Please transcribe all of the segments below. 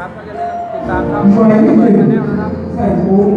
ครับก็จะเริ่มติดตามช่องเปิดชาแนลนะครับ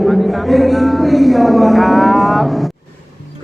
มาติดตามกันนะครับ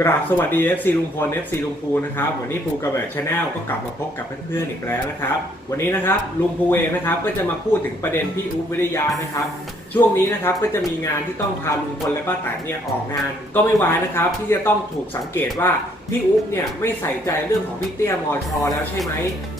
กราบสวัสดี FC ลุงพล FC ลุงภูนะครับ วันนี้ภูกระเบิดชาแนลก็กลับมาพบกับเพื่อนๆอีกแล้วนะครับ วันนี้นะครับลุงภูเองนะครับก็จะมาพูดถึงประเด็นพี่อุ๊บวิทยานะครับ ช่วงนี้นะครับก็จะมีงานที่ต้องพาลุงพลและป้าแตนเนี่ยออกงาน ก็ไม่วายนะครับที่จะต้องถูกสังเกตว่าพี่อุ๊บเนี่ยไม่ใส่ใจเรื่องของพี่เตี้ยมอชอแล้วใช่ไหม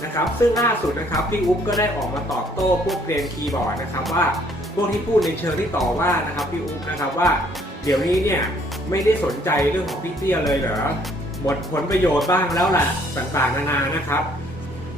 นะครับ ซึ่งล่าสุดนะครับพี่อุ๊บก็ได้ออกมาตอบโต้พวกเกรนคีย์บอร์ดนะครับว่าพวกที่พูดในเชิงที่ต่อว่านะครับพี่อุ๊บนะครับว่า เดี๋ยวนี้เนี่ย ไม่ได้สนใจเรื่องของพี่เตี้ยเลยเหรอหมดผลประโยชน์บ้างแล้วแหละต่างๆนานานะครับ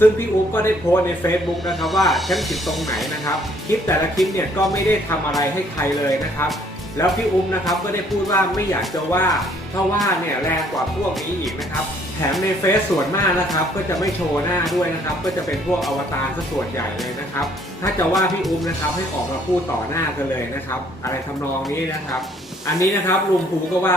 ซึ่งพี่อุ๊บก็ได้โพสต์ใน Facebook นะครับว่าฉันผิดตรงไหนนะครับคลิปแต่ละคลิปเนี่ยก็ไม่ได้ทำอะไรให้ใครเลยนะครับ แล้วพี่อุ๊บนะครับก็ได้พูดว่าไม่อยากจะว่าถ้าว่าเนี่ยแรงกว่าพวกนี้อีกนะครับแถมในเฟซส่วนมากนะครับ ก็จะไม่โชว์หน้าด้วยนะครับ ก็จะเป็นพวกอวตารซะส่วนใหญ่เลยนะครับ ถ้าจะว่าพี่อุ๊บนะครับให้ออกมาพูดต่อหน้ากันเลยนะครับ อะไรทำนองนี้นะครับ อันนี้นะครับลุงภูก็ว่า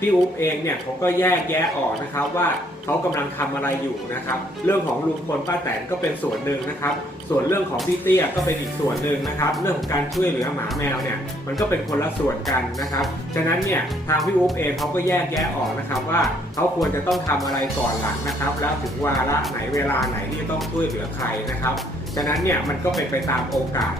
พี่อุ๊บเองเนี่ยเขาก็แยกแยะออกนะครับว่าเขากำลังทำอะไรอยู่นะครับ เรื่องของลุงพลป้าแตนก็เป็นส่วนหนึ่งนะครับ ส่วนเรื่องของพี่เตี้ยก็เป็นอีกส่วนหนึ่งนะครับ เรื่องของการช่วยเหลือหมาแมวเนี่ยมันก็เป็นคนละส่วนกันนะครับ ฉะนั้นเนี่ยทางพี่อุ๊บเองเขาก็แยกแยะออกนะครับว่าเขาควรจะต้องทำอะไรก่อนหลังนะครับ แล้วถึงวาระไหนเวลาไหนที่ต้องช่วยเหลือใครนะครับ ฉะนั้นเนี่ยมันก็เป็นไปตามโอกาส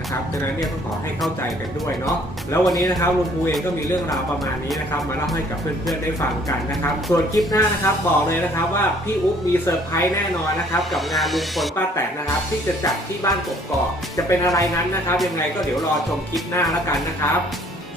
นะครับ ฉะนั้นเนี่ยต้องขอให้เข้าใจกันด้วยเนาะ แล้ววันนี้นะครับลุงภูเองก็มีเรื่องราวประมาณนี้นะครับมาเล่าให้กับเพื่อนๆได้ฟังกันนะครับ ส่วนคลิปหน้านะครับบอกเลยนะครับว่าพี่อุ๊บมีเซอร์ไพรส์แน่นอนนะครับกับงานลุงพลป้าแตนนะครับ ที่จะจัดที่บ้านกกอกจะเป็นอะไรนั้นนะครับ ยังไงก็เดี๋ยวรอชมคลิปหน้าแล้วกันนะครับ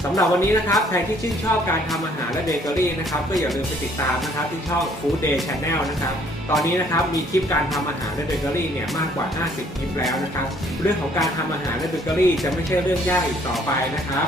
สำหรับวันนี้นะครับใครที่ชื่นชอบการทำอาหารและเบเกอรี่นะครับก็อย่าลืมไปติดตามนะครับที่ช่อง Food Day Channel นะครับตอนนี้นะครับมีคลิปการทำอาหารและเบเกอรี่เนี่ยมากกว่า 50 คลิปแล้วนะครับเรื่องของการทำอาหารและเบเกอรี่จะไม่ใช่เรื่องยากอีกต่อไปนะครับ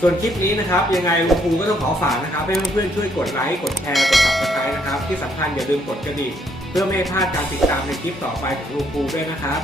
ส่วนคลิปนี้นะครับยังไงลุงภูก็ต้องขอฝากนะครับให้เพื่อนๆช่วยกดไลค์กดแชร์กด subscribe นะครับที่สำคัญอย่าลืมกดกระดิ่งเพื่อไม่พลาดการติดตามในคลิปต่อไปของลุงภูด้วยนะครับ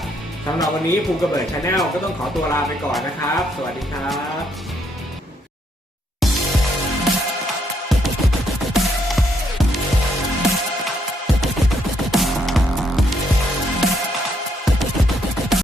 สำหรับวันนี้ภูกระเบิดชาแนลก็ต้องขอตัวลาไปก่อนนะครับ สวัสดีครับ